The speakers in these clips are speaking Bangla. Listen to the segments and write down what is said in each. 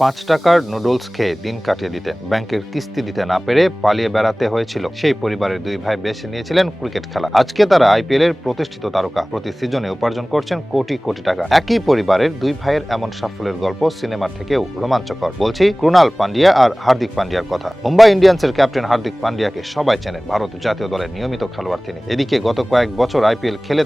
পাঁচ টাকার নুডলস খেয়ে দিন কাটিয়ে দিতেন ব্যাংকের কিস্তি দিতে না পেরে পালিয়ে বেড়াতে হয়েছিল। সেই পরিবারের দুই ভাই বেছে নিয়েছিলেন ক্রিকেট খেলা। আজকে তারা আইপিএল এর প্রতিষ্ঠিত তারকা। প্রতি সিজনে উপার্জন করছেন কোটি কোটি টাকা। একই পরিবারের দুই ভাইয়ের এমন সাফল্যের গল্প সিনেমার থেকেও রোমাঞ্চকর। বলছি ক্রুণাল পান্ডিয়া আর হার্দিক পান্ডিয়ার কথা। মুম্বাই ইন্ডিয়ান্সের ক্যাপ্টেন হার্দিক পান্ডিয়াকে সবাই চেনেন। ভারত জাতীয় দলের নিয়মিত খেলোয়াড় তিনি। এদিকে গত কয়েক বছর আইপিএল খেলে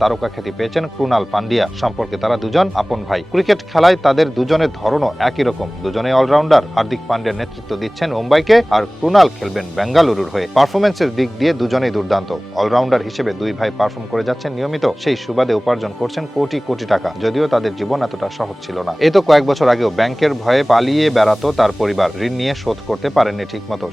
তারকা খ্যাতি পেয়েছেন ক্রুণাল পান্ডিয়া। সম্পর্কে তারা দুজন আপন ভাই। ক্রিকেট খেলায় তাদের দুজনের ধরনও একই রকম। দুজনে অলরাউন্ডার। হার্দিক পান্ডিয়ার নেতৃত্ব দিচ্ছেন মুম্বাইকে আর ক্রুনাল খেলবেন বেঙ্গালুরুর হয়ে। পারফরমেন্সের দিক দিয়ে দুজনেই দুর্দান্ত। অলরাউন্ডার হিসেবে দুই ভাই পারফর্ম করে যাচ্ছেন নিয়মিত। সেই সুবাদে উপার্জন করছেন কোটি কোটি টাকা। যদিও তাদের জীবন এতটা সহজ ছিল না। এ তো কয়েক বছর আগেও ব্যাংকের ভয়ে পালিয়ে বেড়াতো তার পরিবার। ঋণ নিয়ে শোধ করতে পারেননি ঠিকমতো।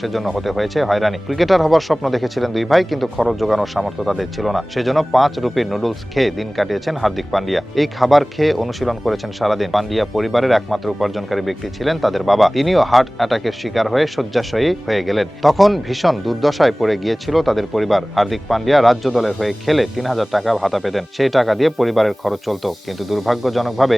সেজন্য হতে হয়েছে হয়রানি। ক্রিকেটার হবার স্বপ্ন দেখেছিলেন দুই ভাই, কিন্তু খরচ জোগানোর সামর্থ্য তাদের ছিল না। সেজন্য পাঁচ রুপির নুডলস খেয়ে দিন কাটিয়েছেন হার্দিক পান্ডিয়া। এই খাবার খেয়ে অনুশীলন করেছেন সারাদিন। পান্ডিয়া পরিবারের একমাত্র উপার্জনকারী ব্যক্তি ছিলেন তাদের বাবা। তিনিও হার্ট অ্যাটাকের শিকার হয়ে শয্যাশয়ী হয়ে গেলেন। তখন ভীষণ দুর্দশায় পড়ে গিয়েছিল তাদের পরিবার। হার্দিক পান্ডিয়া রাজ্য দলের হয়ে খেলে তিন হাজার টাকা ভাতা পেতেন। সেই টাকা দিয়ে পরিবারের খরচ চলতো। কিন্তু দুর্ভাগ্যজনকভাবে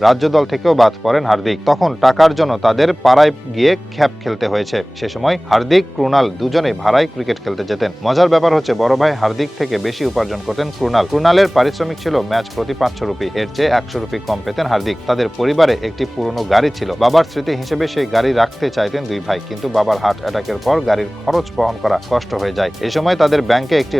রাজ্য দল থেকেও বাদ পড়েন হার্দিক। তখন টাকার জন্য তাদের পাড়ায় গিয়ে খ্যাপ খেলতে হয়েছে। সে সময় হার্দিক ক্রুনাল দুজনে ভাড়ায় ক্রিকেট খেলতে যেতেন। মজার ব্যাপার হচ্ছে, বড় ভাই হার্দিক থেকে বেশি উপার্জন করতেন ক্রুনাল ক্রুনালের পারিশ্রমিক ছিল ম্যাচ প্রতি পাঁচশো রুপি। এর চেয়ে একশো রুপি কম পেতেন হার্দিক। তাদের পরিবারে একটি পুরনো গাড়ি ছিল। বাবার স্মৃতি হিসেবে সেই গাড়ি রাখতে চাইতেন দুই ভাই। কিন্তু বাবার হার্ট অ্যাটাকের পর গাড়ির খরচ বহন করা কষ্ট হয়ে যায়। এই সময় তাদের ব্যাংকে একটি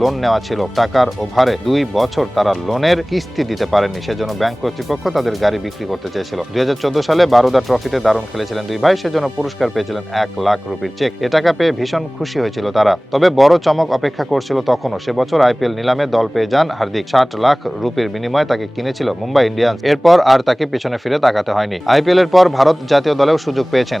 লোন নেওয়া ছিল। টাকার ওভারে দুই বছর তারা লোনের কিস্তি দিতে পারেননি। সেজন্য ব্যাংক কর্তৃপক্ষ তাদের গাড়ি বিক্রি করতে চেয়েছিল। দুই সালে বারোদা ট্রফিতে দারুণ খেলেছিলেন দুই ভাই। সেজন্য পুরস্কার পেয়েছিলেন এক লাখ রুপির চেক। এ টাকা পেয়ে ভীষণ খুশি হয়েছিল তারা। তবে বড় চমক অপেক্ষা করছিল তখনও। সে বছর আইপিএল নিলামে দল পেয়ে যান হার্দিক। ষাট লাখ রুপির বিনিময়ে তাকে কিনেছিল মুম্বাই ইন্ডিয়ান্স। এরপর আর তাকে পিছনে ফিরে তাকাতে হয়নি। আইপিএল এর পর ভারত জাতীয় দলেও সুযোগ পেয়েছেন।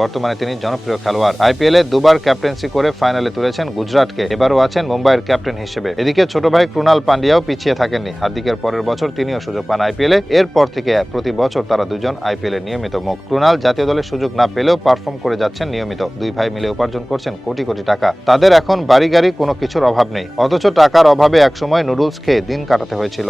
বর্তমানে তিনি জনপ্রিয় খেলোয়াড়। আইপিএল দুবার ক্যাপ্টেন্সি করে ফাইনালে তুলেছেন গুজরাটকে। এবারও আছেন মুম্বাইয়ের ক্যাপ্টেন হিসেবে। এদিকে ছোট ভাই ক্রুনাল পান্ডিয়াও পিছিয়ে থাকেননি। হার্দিকের পরের বছর তিনিও সুযোগ পান আইপিএল এরপর থেকে প্রতি বছর তারা দুজন আইপিএল এ নিয়মিত মুখ। ক্রুনাল জাতীয় দলের সুযোগ না পেলেও পারফর্ম করে যাচ্ছেন নিয়মিত। দুই ভাই মিলে উপার্জন করছেন কোটি কোটি টাকা। তাদের এখন বাড়ি গাড়ি কোনো কিছুর অভাব নেই। অথচ টাকার অভাবে একসময় নুডলস খেয়ে দিন কাটাতে হয়েছিল।